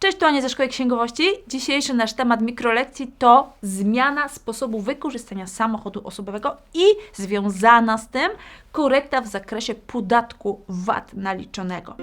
Cześć, tu Ania ze Szkoły Księgowości. Dzisiejszy nasz temat mikrolekcji to zmiana sposobu wykorzystania samochodu osobowego i związana z tym korekta w zakresie podatku VAT naliczonego.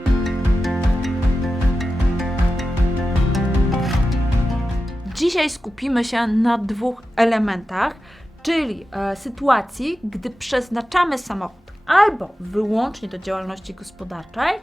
Dzisiaj skupimy się na dwóch elementach, czyli e, sytuacji, gdy przeznaczamy samochód albo wyłącznie do działalności gospodarczej,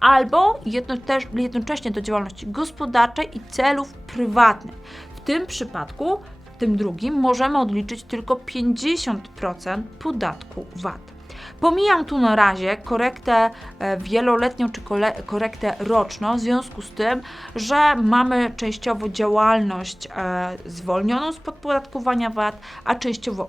albo jednocze- jednocześnie do działalności gospodarczej i celów prywatnych. W tym przypadku, w tym drugim, możemy odliczyć tylko 50% podatku VAT. Pomijam tu na razie korektę e, wieloletnią czy korektę roczną, w związku z tym, że mamy częściowo działalność e, zwolnioną z podpodatkowania VAT, a częściowo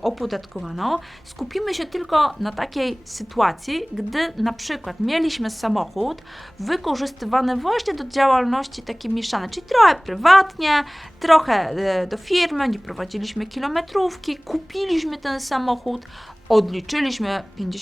opodatkowaną. Skupimy się tylko na takiej sytuacji, gdy na przykład mieliśmy samochód wykorzystywany właśnie do działalności takiej mieszanej, czyli trochę prywatnie, trochę e, do firmy, nie prowadziliśmy kilometrówki, kupiliśmy ten samochód, odliczyliśmy 50%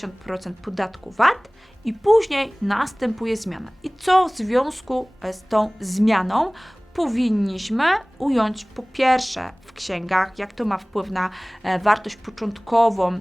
podatku VAT i później następuje zmiana. I co w związku z tą zmianą powinniśmy ująć po pierwsze w księgach, jak to ma wpływ na e, wartość początkową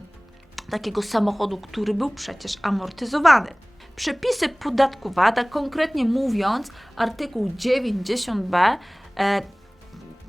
takiego samochodu, który był przecież amortyzowany. Przepisy podatku VAT, a konkretnie mówiąc, artykuł 90b e,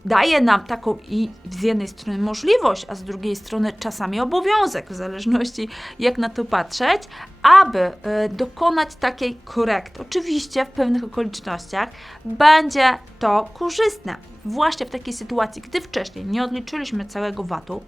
daje nam taką i z jednej strony możliwość, a z drugiej strony czasami obowiązek, w zależności jak na to patrzeć, aby e, dokonać takiej korekty. Oczywiście w pewnych okolicznościach będzie to korzystne. Właśnie w takiej sytuacji, gdy wcześniej nie odliczyliśmy całego VAT-u,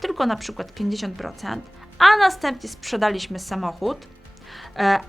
tylko na przykład 50%, a następnie sprzedaliśmy samochód,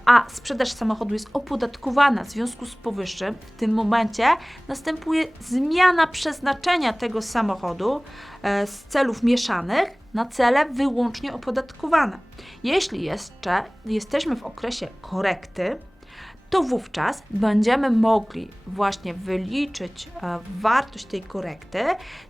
a sprzedaż samochodu jest opodatkowana w związku z powyższym, w tym momencie następuje zmiana przeznaczenia tego samochodu e, z celów mieszanych na cele wyłącznie opodatkowane. Jeśli jeszcze jesteśmy w okresie korekty, to wówczas będziemy mogli właśnie wyliczyć e, wartość tej korekty,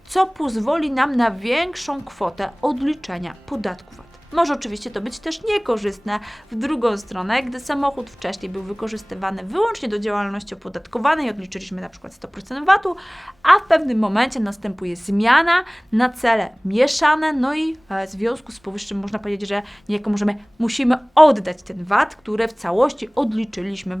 co pozwoli nam na większą kwotę odliczenia podatku VAT. Może oczywiście to być też niekorzystne w drugą stronę, gdy samochód wcześniej był wykorzystywany wyłącznie do działalności opodatkowanej, odliczyliśmy na przykład 100% VAT-u, a w pewnym momencie następuje zmiana na cele mieszane, no i e, w związku z powyższym można powiedzieć, że niejako możemy, musimy oddać ten VAT, który w całości odliczyliśmy w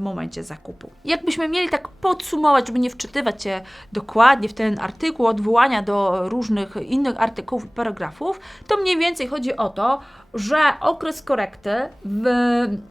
momencie zakupu. Jakbyśmy mieli tak podsumować, żeby nie wczytywać się dokładnie w ten artykuł, odwołania do różnych innych artykułów i paragrafów, to mniej więcej chodzi o to, że okres korekty wy,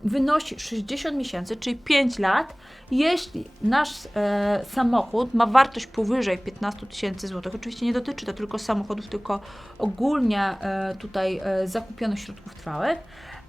wynosi 60 miesięcy, czyli 5 lat, jeśli nasz e, samochód ma wartość powyżej 15 tysięcy złotych. Oczywiście nie dotyczy to tylko samochodów, tylko ogólnie e, tutaj e, zakupionych środków trwałych.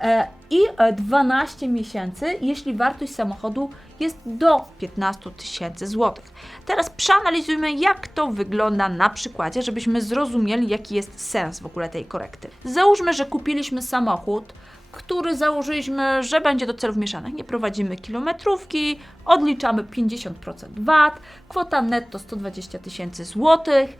E, I e, 12 miesięcy, jeśli wartość samochodu jest do 15 tysięcy złotych. Teraz przeanalizujmy, jak to wygląda na przykładzie, żebyśmy zrozumieli, jaki jest sens w ogóle tej korekty. Załóżmy, że kupiliśmy samochód, który założyliśmy, że będzie do celów mieszanych. Nie prowadzimy kilometrówki, odliczamy 50% VAT, kwota netto 120 tysięcy złotych,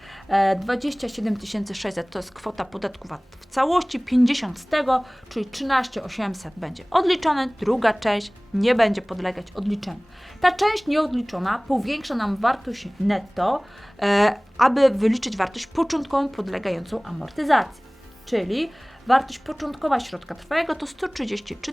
e, 27 600 to jest kwota podatku VAT w całości, 50 z tego, czyli 13 800 będzie odliczone, druga część nie będzie podlegać odliczeniu. Ta część nieodliczona powiększa nam wartość netto, e, aby wyliczyć wartość początkową podlegającą amortyzacji, czyli Wartość początkowa środka trwałego to 133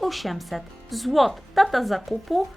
800 zł. Data zakupu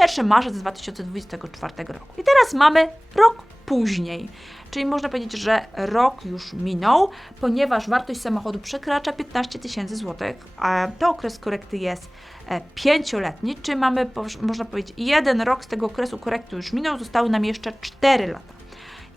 1 marzec 2024 roku. I teraz mamy rok później. Czyli można powiedzieć, że rok już minął, ponieważ wartość samochodu przekracza 15 tysięcy złotych, a to okres korekty jest e, pięcioletni, czyli mamy, można powiedzieć, jeden rok z tego okresu korekty już minął, zostały nam jeszcze 4 lata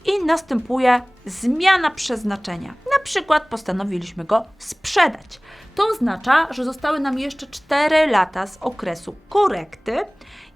i następuje zmiana przeznaczenia. Przykład postanowiliśmy go sprzedać. To oznacza, że zostały nam jeszcze 4 lata z okresu korekty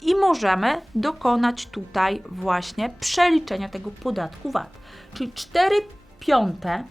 i możemy dokonać tutaj właśnie przeliczenia tego podatku VAT. Czyli 4 piąte,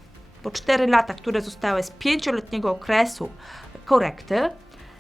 po 4 lata, które zostały z 5-letniego okresu korekty,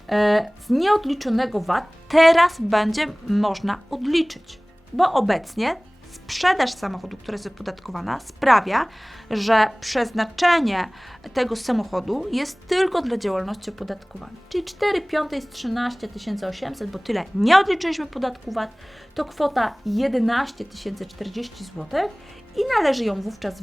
e, z nieodliczonego VAT teraz będzie można odliczyć, bo obecnie sprzedaż samochodu, która jest opodatkowana, sprawia, że przeznaczenie tego samochodu jest tylko dla działalności opodatkowanej. Czyli 4 piąte jest 13 800, bo tyle nie odliczyliśmy podatku VAT, to kwota 11 040 zł i należy ją wówczas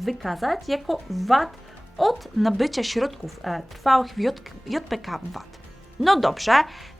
wykazać jako VAT od nabycia środków e, trwałych w JPK VAT. No dobrze,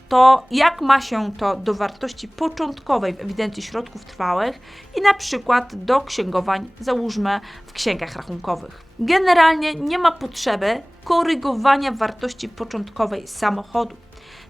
to jak ma się to do wartości początkowej w ewidencji środków trwałych i na przykład do księgowań, załóżmy, w księgach rachunkowych? Generalnie nie ma potrzeby korygowania wartości początkowej samochodu.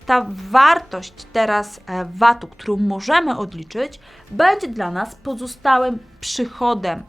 Ta wartość teraz e, VAT-u, którą możemy odliczyć, będzie dla nas pozostałym przychodem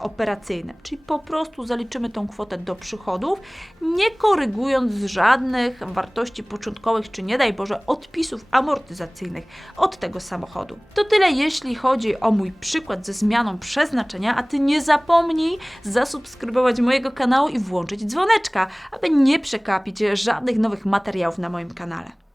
operacyjnym, czyli po prostu zaliczymy tą kwotę do przychodów, nie korygując żadnych wartości początkowych, czy nie daj Boże, odpisów amortyzacyjnych od tego samochodu. To tyle, jeśli chodzi o mój przykład ze zmianą przeznaczenia, a Ty nie zapomnij zasubskrybować mojego kanału i włączyć dzwoneczka, aby nie przegapić żadnych nowych materiałów na moim kanale.